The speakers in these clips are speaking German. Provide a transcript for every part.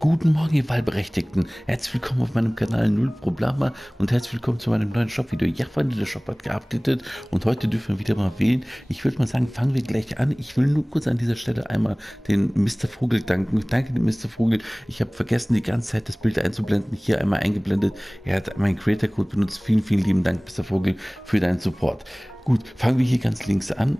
Guten Morgen, ihr Wahlberechtigten. Herzlich willkommen auf meinem Kanal Null Problema und herzlich willkommen zu meinem neuen Shop-Video. Ja, Freunde, der Shop hat geupdatet und heute dürfen wir wieder mal wählen. Ich würde mal sagen, fangen wir gleich an. Ich will nur kurz an dieser Stelle einmal den Mr. Vogel danken. Ich danke dem Mr. Vogel. Ich habe vergessen, die ganze Zeit das Bild einzublenden. Hier einmal eingeblendet. Er hat meinen Creator-Code benutzt. Vielen, vielen lieben Dank, Mr. Vogel, für deinen Support. Gut, fangen wir hier ganz links an.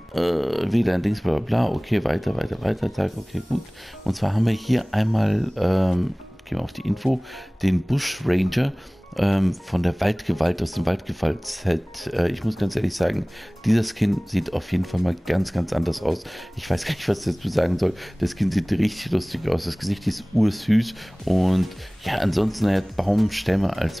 Äh, WLAN, Dings, bla bla bla. Okay, weiter, weiter, weiter. Tag, okay, gut. Und zwar haben wir hier einmal, ähm, gehen wir auf die Info, den Bush Ranger ähm, von der Waldgewalt aus dem Waldgewalt-Set. Äh, ich muss ganz ehrlich sagen, dieser Skin sieht auf jeden Fall mal ganz, ganz anders aus. Ich weiß gar nicht, was ich dazu sagen soll. Der Skin sieht richtig lustig aus. Das Gesicht ist ursüß und ja, ansonsten hat Baumstämme als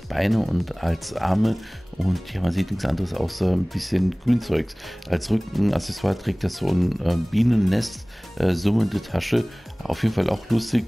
Beine und als Arme und ja, man sieht nichts anderes außer ein bisschen Grünzeugs. Als Rückenaccessoire trägt er so ein äh, Bienennest, äh, summende Tasche. Auf jeden Fall auch lustig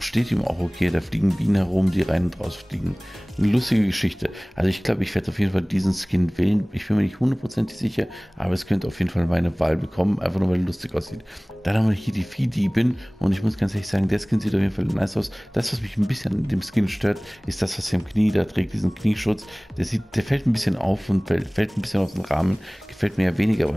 steht ihm auch okay. Da fliegen Bienen herum, die rein und raus fliegen. Eine lustige Geschichte. Also ich glaube, ich werde auf jeden Fall diesen Skin wählen. Ich bin mir nicht hundertprozentig sicher, aber es könnte auf jeden Fall meine Wahl bekommen, einfach nur weil er lustig aussieht. Dann haben wir hier die Viehdiebin und ich muss ganz ehrlich sagen, der Skin sieht auf jeden Fall nice aus. Das, was mich ein bisschen an dem Skin stört, ist das, was er im Knie da trägt, diesen Knieschutz. Der, sieht, der fällt ein bisschen auf und fällt, fällt ein bisschen aus dem Rahmen. Gefällt mir ja weniger, aber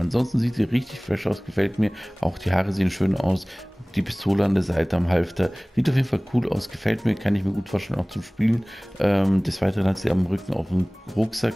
ansonsten sieht er richtig fresh aus, gefällt mir. Auch die Haare sehen schön aus. Die Pistole an der Seite am Halfter. Sieht auf jeden Fall cool aus, gefällt mir, kann ich mir gut vorstellen, auch zum Spielen. Ähm, des Weiteren hat sie am Rücken auch einen Rucksack,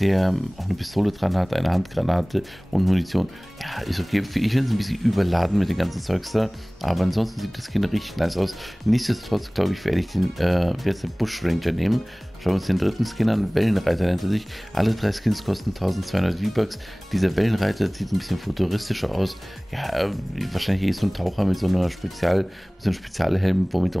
der auch eine Pistole dran hat, eine Handgranate und Munition. Ja, ist okay. Ich finde es ein bisschen überladen mit dem ganzen Zeugs da, aber ansonsten sieht das Kind richtig nice aus. Nichtsdestotrotz, glaube ich, werde ich den, äh, werde den Bush Ranger nehmen. Schauen wir uns den dritten Skin an. Wellenreiter nennt er sich. Alle drei Skins kosten 1200 V-Bucks. Dieser Wellenreiter sieht ein bisschen futuristischer aus. Ja, äh, wahrscheinlich ist so ein Taucher mit so einer Spezial, mit so einem Spezialhelm, womit er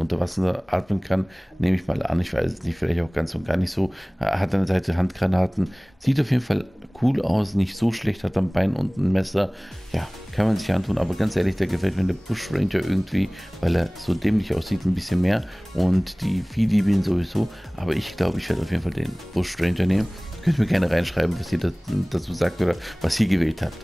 unter Wasser atmen kann. Nehme ich mal an. Ich weiß es nicht, vielleicht auch ganz und gar nicht so. Er hat an der Seite Handgranaten. Sieht auf jeden Fall cool aus, nicht so schlecht, hat am Bein unten ein Messer. Ja, kann man sich antun, aber ganz ehrlich, da gefällt mir der Bush Ranger irgendwie, weil er so dämlich aussieht, ein bisschen mehr. Und die Viehdiebin sowieso. Aber ich glaube, ich werde auf jeden Fall den Bush Ranger nehmen. Könnt ihr mir gerne reinschreiben, was ihr dazu sagt oder was ihr gewählt habt.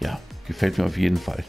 Ja, gefällt mir auf jeden Fall.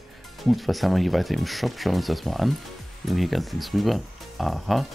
Gut, was haben wir hier weiter im Shop? Schauen wir uns das mal an. Gehen wir hier ganz links rüber. Aha,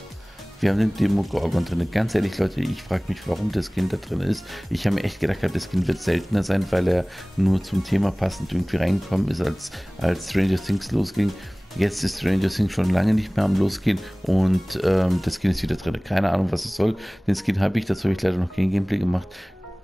wir haben den Demogorgon drin. Ganz ehrlich, Leute, ich frage mich, warum das Kind da drin ist. Ich habe mir echt gedacht, das Kind wird seltener sein, weil er nur zum Thema passend irgendwie reingekommen ist, als, als Stranger Things losging. Jetzt ist Stranger Things schon lange nicht mehr am Losgehen und ähm, das Skin ist wieder drin. Keine Ahnung, was es soll. Den Skin habe ich, dazu habe ich leider noch kein Gameplay gemacht.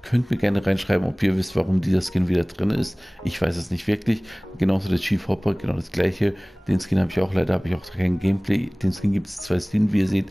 Könnt mir gerne reinschreiben, ob ihr wisst, warum dieser Skin wieder drin ist. Ich weiß es nicht wirklich. Genauso der Chief Hopper, genau das gleiche. Den Skin habe ich auch, leider habe ich auch kein Gameplay. Den Skin gibt es zwei Skins, wie ihr seht.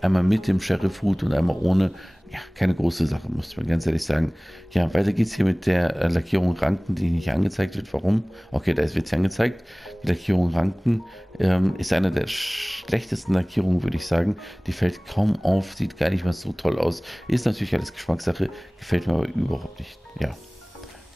Einmal mit dem Sheriff-Hut und einmal ohne. Ja, keine große Sache, muss man ganz ehrlich sagen. Ja, weiter geht's hier mit der äh, Lackierung Ranken, die nicht angezeigt wird. Warum? Okay, da wird sie angezeigt. Die Lackierung Ranken ähm, ist eine der schlechtesten Lackierungen, würde ich sagen. Die fällt kaum auf, sieht gar nicht mal so toll aus. Ist natürlich alles Geschmackssache, gefällt mir aber überhaupt nicht. Ja,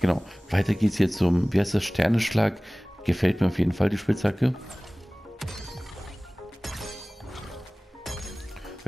genau. Weiter geht's hier zum, wie heißt das, Sterneschlag. Gefällt mir auf jeden Fall die Spitzhacke.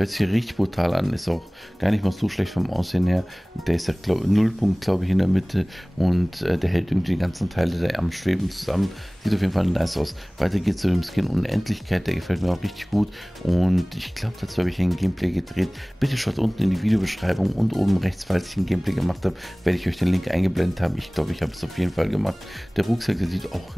Hört sich richtig brutal an, ist auch gar nicht mal so schlecht vom Aussehen her. Der ist ja glaub, Nullpunkt, glaube ich, in der Mitte und äh, der hält irgendwie die ganzen Teile der am Schweben zusammen. Sieht auf jeden Fall nice aus. Weiter geht's zu dem Skin Unendlichkeit, der gefällt mir auch richtig gut und ich glaube, dazu habe ich ein Gameplay gedreht. Bitte schaut unten in die Videobeschreibung und oben rechts, falls ich ein Gameplay gemacht habe, werde ich euch den Link eingeblendet haben. Ich glaube, ich habe es auf jeden Fall gemacht. Der Rucksack, der sieht auch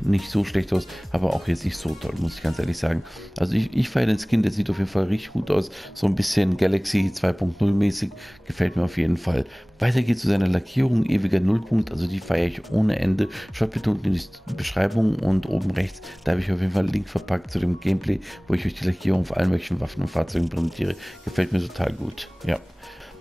nicht so schlecht aus, aber auch jetzt nicht so toll, muss ich ganz ehrlich sagen. Also ich, ich feiere den Skin, der sieht auf jeden Fall richtig gut aus. So ein bisschen Galaxy 2.0 mäßig, gefällt mir auf jeden Fall. Weiter geht zu seiner Lackierung, ewiger Nullpunkt, also die feiere ich ohne Ende. Schaut bitte unten in die Beschreibung und oben rechts, da habe ich auf jeden Fall einen Link verpackt zu dem Gameplay, wo ich euch die Lackierung auf allen möglichen Waffen und Fahrzeugen präsentiere. Gefällt mir total gut, ja.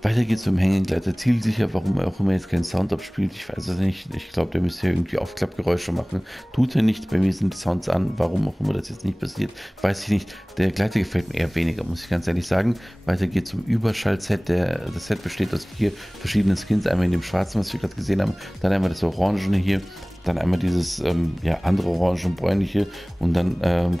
Weiter geht's zum Hängengleiter. Zielsicher, warum er auch immer jetzt keinen Sound abspielt, ich weiß es nicht. Ich glaube, der müsste ja irgendwie Aufklappgeräusche machen. Tut er nicht. Bei mir sind Sounds an. Warum auch immer das jetzt nicht passiert, weiß ich nicht. Der Gleiter gefällt mir eher weniger, muss ich ganz ehrlich sagen. Weiter geht's zum Überschallset. Das Set besteht aus vier verschiedenen Skins. Einmal in dem schwarzen, was wir gerade gesehen haben. Dann einmal das orangene hier dann einmal dieses ähm, ja, andere orange und bräunliche und dann ähm,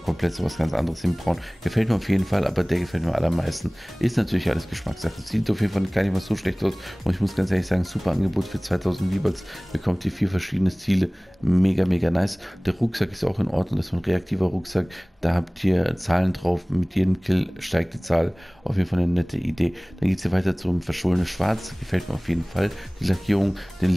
komplett so was ganz anderes in braun. Gefällt mir auf jeden Fall, aber der gefällt mir allermeisten. Ist natürlich alles Geschmackssache. Sieht auf jeden Fall gar nicht mal so schlecht aus und ich muss ganz ehrlich sagen, super Angebot für 2000 V-Bucks. Bekommt ihr vier verschiedene Stile. Mega, mega nice. Der Rucksack ist auch in Ordnung. Das ist ein reaktiver Rucksack. Da habt ihr Zahlen drauf. Mit jedem Kill steigt die Zahl. Auf jeden Fall eine nette Idee. Dann geht es hier weiter zum verschollenen Schwarz. Gefällt mir auf jeden Fall. Die Lackierung, den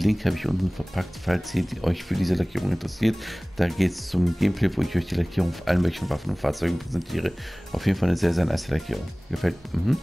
Link habe ich unten verpackt, falls ihr euch für diese Lackierung interessiert. Da geht es zum Gameplay, wo ich euch die Lackierung auf allen möglichen Waffen und Fahrzeugen präsentiere. Auf jeden Fall eine sehr, sehr nice Lackierung. Gefällt mir. Mhm.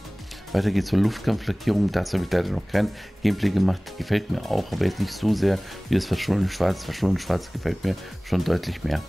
Weiter geht's zur Luftkampflackierung. Dazu habe ich leider noch kein Gameplay gemacht. Gefällt mir auch, aber jetzt nicht so sehr wie das verschollene Schwarz. Verschollene Schwarz gefällt mir schon deutlich mehr.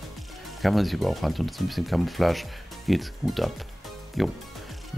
Kann man sich aber auch antun. So ein bisschen Camouflage geht gut ab. Jo.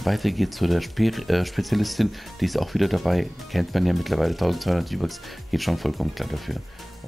Weiter geht's zu der Spe äh, Spezialistin. Die ist auch wieder dabei. Kennt man ja mittlerweile 1200 V-Bucks. Geht schon vollkommen klar dafür.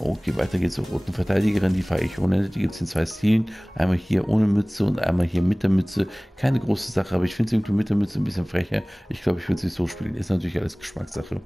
Okay, weiter geht's zur roten Verteidigerin, die fahre ich ohne. Die gibt es in zwei Stilen. Einmal hier ohne Mütze und einmal hier mit der Mütze. Keine große Sache, aber ich finde sie irgendwie mit der Mütze ein bisschen frecher. Ich glaube, ich würde sie so spielen. Ist natürlich alles Geschmackssache.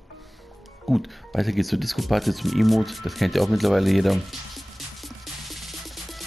Gut, weiter geht's zur Disco-Party, zum Emote. Das kennt ja auch mittlerweile jeder.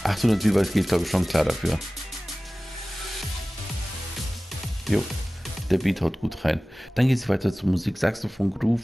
800 Silber geht, glaube ich, schon klar dafür. Jo, der Beat haut gut rein. Dann geht es weiter zur Musik Saxophon Groove.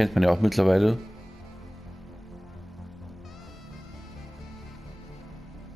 Kennt man ja auch mittlerweile.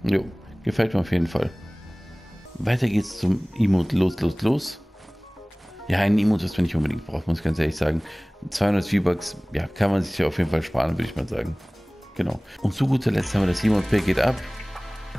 Jo, gefällt mir auf jeden Fall. Weiter geht's zum Emote Los, Los, Los. Ja, ein Emote, das man nicht unbedingt braucht, muss ich ganz ehrlich sagen. 200 V-Bucks, ja, kann man sich ja auf jeden Fall sparen, würde ich mal sagen. Genau. Und zu guter Letzt haben wir das Emote Pay geht ab.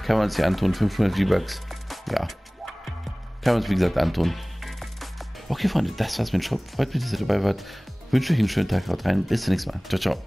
Kann man sich antun, 500 V-Bucks. Ja. Kann man es wie gesagt antun. Okay, Freunde, das war's mit dem Shop. Freut mich, dass ihr dabei wart. Wünsche euch einen schönen Tag. Haut rein. Bis zum nächsten Mal. Ciao, ciao.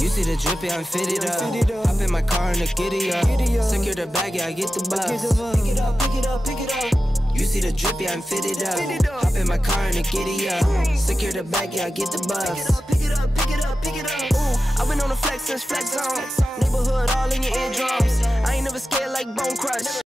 You see the drippy, I'm fitted up. Hop in my car and the giddy up. Secure the bag, yeah, I get the bus. Pick it up, pick it up, pick it up. You see the drippy, I'm fitted up. Hop in my car and the giddy up. Secure the bag, yeah, I get the bus. Pick it up, pick it up, pick it up, pick it up. Ooh, I've been on the flex since flex zone. Neighborhood all in your eardrums. I ain't never scared like Bone Crush.